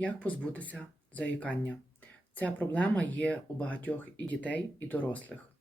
Як позбутися заїкання? Ця проблема є у багатьох і дітей, і дорослих.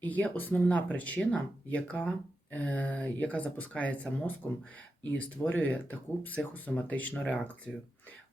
І є основна причина, яка, е, яка запускається мозком і створює таку психосоматичну реакцію.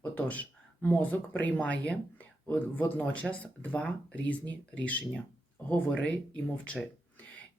Отож, мозок приймає водночас два різні рішення: говори і мовчи.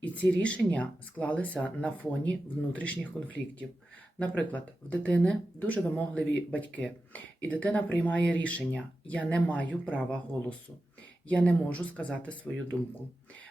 І ці рішення склалися на фоні внутрішніх конфліктів. Наприклад, в дитини дуже вимогливі батьки, і дитина приймає рішення: я не маю права голосу, я не можу сказати свою думку,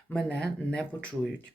мене не почують.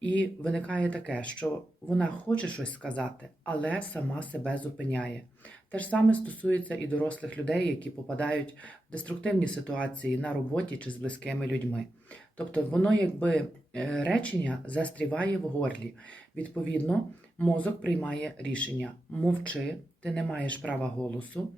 І виникає таке, що вона хоче щось сказати, але сама себе зупиняє. Те ж саме стосується і дорослих людей, які попадають в деструктивні ситуації на роботі чи з близькими людьми. Тобто воно якби е, речення застріває в горлі. Відповідно, мозок приймає рішення: мовчи, ти не маєш права голосу.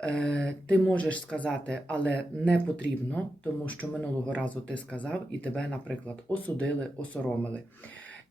Е, Ти можеш сказати, але не потрібно, тому що минулого разу ти сказав і тебе, наприклад, осудили, осоромили.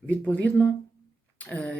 Відповідно,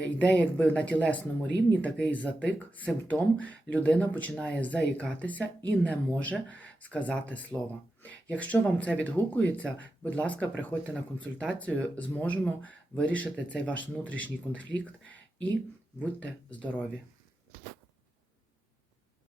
йде якби на тілесному рівні такий затик, симптом, людина починає заїкатися і не може сказати слова. Якщо вам це відгукується, будь ласка, приходьте на консультацію, зможемо вирішити цей ваш внутрішній конфлікт і будьте здорові!